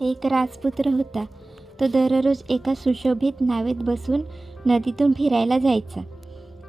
एक राजपुत्र होता. तो दररोज एका सुशोभित नावेत बसून नदीतून फिरायला जायचा.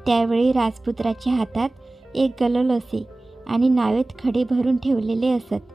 त्यावेळी राजपुत्राच्या हातात एक गलोल असे आणि नावेत खडे भरून ठेवलेले असत.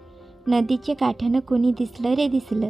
नदीच्या काठानं कोणी दिसलं रे दिसलं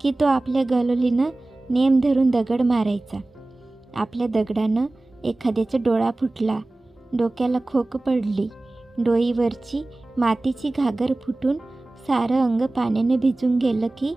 की तो आपल्या गलोलीनं नेम धरून दगड मारायचा. आपल्या दगडानं एखाद्याचा डोळा फुटला डोक्याला खोक पडली डोईवरची मातीची घागर फुटून सारं अंग पाण्याने भिजून गेलं की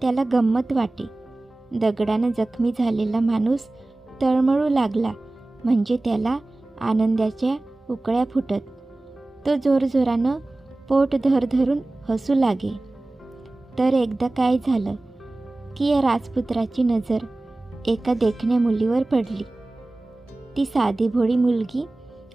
त्याला गंमत वाटे. दगडानं जखमी झालेला माणूस तळमळू लागला म्हणजे त्याला आनंदाच्या उकळ्या फुटत. तो जोरजोरानं पोट धर धरून हसू लागे. तर एकदा काय झालं? की या राजपुत्राची नजर एका देखण्या मुलीवर पडली. ती साधी भोळी मुलगी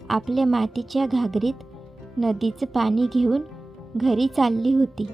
आपल्या मातीच्या घागरीत नदीचं पाणी घेऊन घरी चालली होती.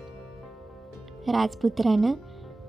राजपुत्रानं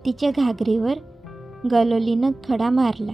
तिच्या घागरीवर गलोलीनं खडा मारला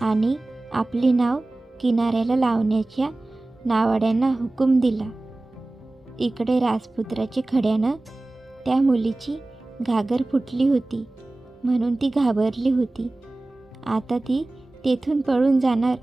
आणि आपली नाव किनाऱ्याला लावण्याच्या नावाड्यांना हुकूम दिला. इकडे राजपुत्राच्या खड्यानं त्या मुलीची घागर फुटली होती म्हणून ती घाबरली होती. आता ती तेथून पळून जाणार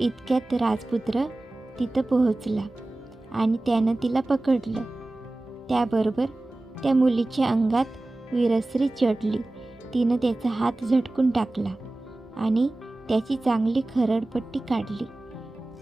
इतक्यात राजपुत्र तिथं पोहोचला आणि त्यानं तिला पकडलं. त्याबरोबर त्या मुलीच्या अंगात विरसरी चढली. तिनं त्याचा हात झटकून टाकला आणि त्याची चांगली खरडपट्टी काढली.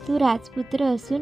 तू राजपुत्र असून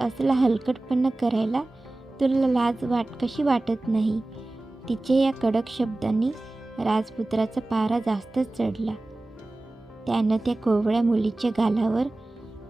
असला हलकटपणा करायला तुला लाज वाट कशी वाटत नाही? तिच्या या कडक शब्दांनी राजपुत्राचा पारा जास्तच चढला. त्यानं त्या कोवळ्या मुलीच्या गालावर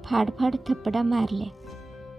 फाडफाड थपडा मारल्या.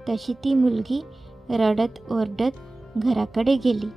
तशी ती मुलगी रडत ओरडत घराकडे गेली.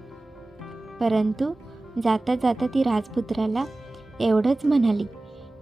परंतु जाता जाता ती राजपुत्राला एवढंच म्हणाली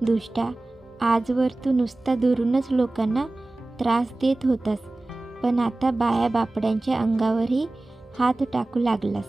दुष्टा आजवर तू नुसता दुरूनच लोकांना त्रास देत होतास पण आता बाया बापड्यांच्या अंगावरही हात टाकू लागलास.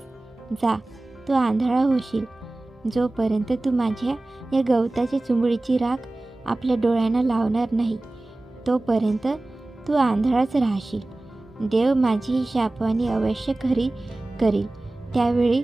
जा तू आंधळा होशील. जोपर्यंत तू माझ्या या गवताच्या चुंबडीची राख आपल्या डोळ्यांना लावणार नाही तोपर्यंत तू आंधळाच राहशील. देव माझी ही शापवानी अवश्य खरी करील. त्यावेळी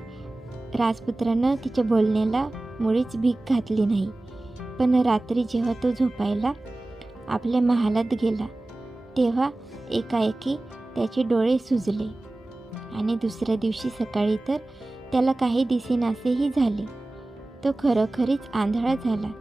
राजपुत्रानं तिच्या बोलण्याला मुळीच भीक घातली नाही. पण रात्री जेव्हा तो झोपायला आपल्या महालात गेला तेव्हा एकाएकी त्याचे डोळे सुजले. आणि दुसऱ्या दिवशी सकाळी तर त्याला काही दिसेनासेही झाले. तो खरोखरीच आंधळा झाला.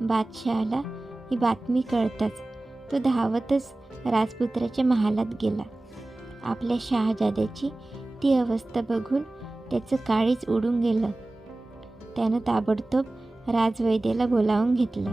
बादशहाला ही बातमी कळताच तो धावतच राजपुत्राच्या महालात गेला. आपल्या शहाजाद्याची ती अवस्था बघून त्याचं काळीच उडून गेलं. त्यानं ताबडतोब राजवैद्याला बोलावून घेतलं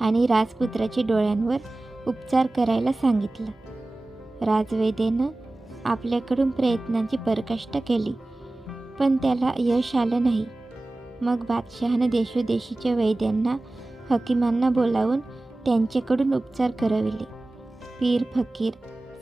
आणि राजपुत्राच्या डोळ्यांवर उपचार करायला सांगितलं. राजवैद्यानं आपल्याकडून प्रयत्नांची परकष्ट केली पण त्याला यश आलं नाही. मग बादशहानं देशोदेशीच्या वैद्यांना हकीमांना बोलावून त्यांच्याकडून उपचार करविले. पीर फकीर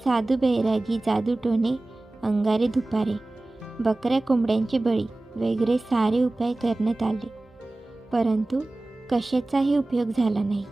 साधू बैरागी जादूटोणे अंगारे धुपारे बकऱ्या कोंबड्यांचे बळी वगैरे सारे उपाय करण्यात आले. परंतु कशाचाही उपयोग झाला नाही.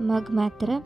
मग मात्र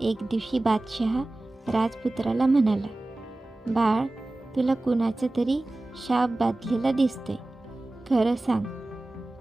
एक दिवशी बादशहा राजपुत्राला म्हणाला बाळ तुला कुणाचा तरी शाप बाधलेला दिसतोय. खरं सांग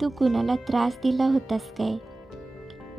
तू कुणाला त्रास दिला होतास काय?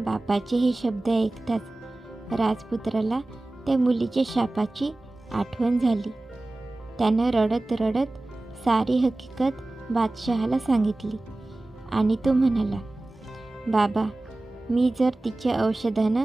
बापाचे हे शब्द ऐकताच राजपुत्राला त्या मुलीच्या शापाची आठवण झाली. त्यानं रडत रडत सारी हकीकत बादशहाला सांगितली आणि तो म्हणाला बाबा मी जर तिच्या औषधानं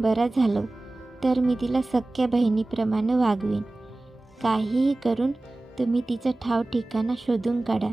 बरा झालो तर मी तिला सख्या बहिणीप्रमाणे वागवीन. काहीही करून तुम्ही तिचं ठाव ठिकाणा शोधून काढा.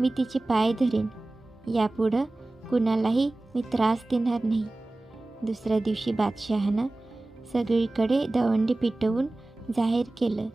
मी तिचे पाय धरेन. यापुढं कुणालाही मी त्रास देणार नाही. दुसऱ्या दिवशी बादशहानं सगळीकडे दवंडी पिटवून जाहीर केलं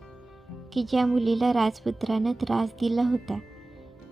की ज्या मुलीला राजपुत्रानं त्रास दिला होता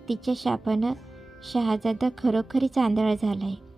तिच्या शापानं शहाजादा खरोखरीच आंधळा झाला आहे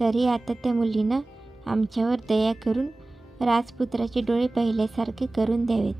तरी आता त्या मुलीनं आमच्यावर दया करून राजपुत्राचे डोळे पहिल्यासारखे करून द्यावेत.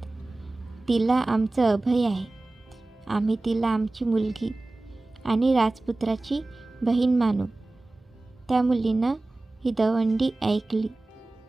तिला आमचं अभय आहे. आम्ही तिला आमची मुलगी आणि राजपुत्राची बहीण मानू. त्या मुलीनं ही दवंडी ऐकली.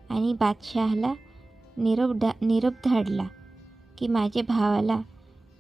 आणि बादशहाला निरोप डा निरोप धाडला की माझ्या भावाला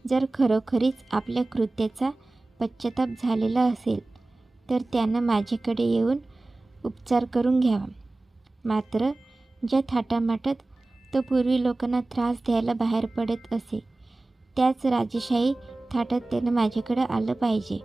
जर खरोखरीच आपल्या कृत्याचा पश्चाताप झालेला असेल तर त्यानं माझ्याकडे येऊन उपचार करून घ्यावा. मात्र ज्या थाटामाटात तो पूर्वी लोकांना त्रास द्यायला बाहेर पडत असे त्याच राजेशाही थाटात त्यानं माझ्याकडे आलं पाहिजे.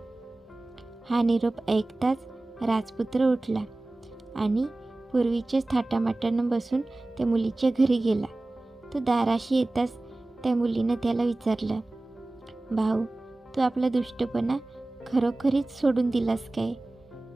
हा निरोप ऐकताच राजपुत्र उठला आणि पूर्वीचेच थाटामाटानं बसून त्या मुलीच्या घरी गेला. तो दाराशी येताच त्या मुलीनं त्याला विचारलं भाऊ तू आपला दुष्टपणा खरोखरीच सोडून दिलास काय?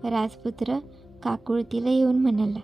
राजपुत्र काकुळतीला येऊन म्हणाला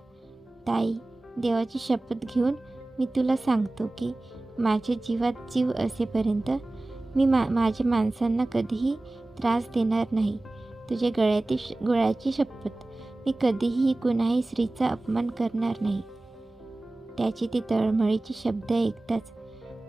ताई देवाची शपथ घेऊन मी तुला सांगतो की माझ्या जीवात जीव असेपर्यंत मी मा माझ्या माणसांना कधीही त्रास देणार नाही. तुझ्या गळ्यातील श गळ्याची शपथ मी कधीही कुणाही स्त्रीचा अपमान करणार नाही. त्याची ती तळमळीची शब्द ऐकताच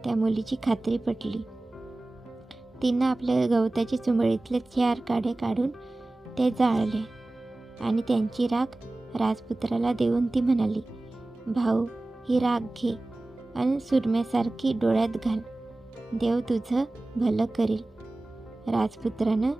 त्या मुलीची खात्री पटली. तिनं आपल्या गवताच्या चुंबळीतले चार काडे काढून ते जाळले आणि त्यांची राख राजपुत्राला देऊन ती म्हणाली भाऊ ही राख घे आणि सुरम्यासारखी डोळ्यात घाल. देव तुझं भलं करील. राजपुत्रानं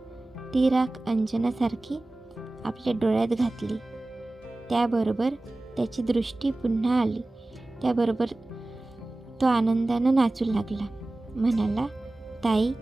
ती राख अंजनासारखी आपल्या डोळ्यात घातली. त्याबरोबर त्याची दृष्टी पुन्हा आली. त्याबरोबर तो आनंदानं नाचू लागला. म्हणाला ताई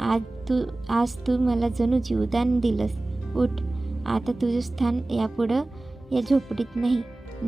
आज तू आज तू मला जणू जीवदान दिलंस. उठ आता तुझं स्थान यापुढं या झोपडीत नाही.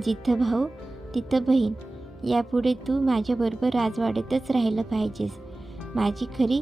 जिथं भाऊ तिथं बहीण. यापुढे तू माझ्याबरोबर राजवाड्यातच राहिलं पाहिजेस. माझी खरी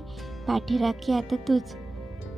पाठीराखी आता तूच.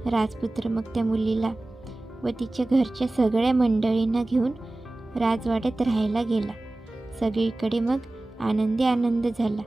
राजपुत्र मग त्या मुलीला व तिच्या घरच्या सगळ्या मंडळींना घेऊन राजवाड्यात राहायला गेला. सगळीकडे मग आनंदी आनंद झाला.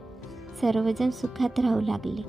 सर्वजण सुखात राहू लागले.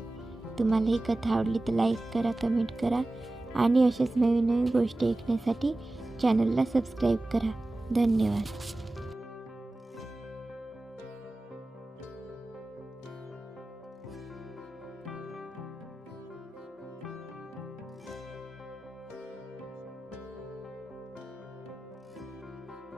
तुम्हाला ही कथा आवडली तर लाईक करा कमेंट करा आणि अशाच नवीन नवीन गोष्टी ऐकण्यासाठी चॅनलला सबस्क्राईब करा. धन्यवाद.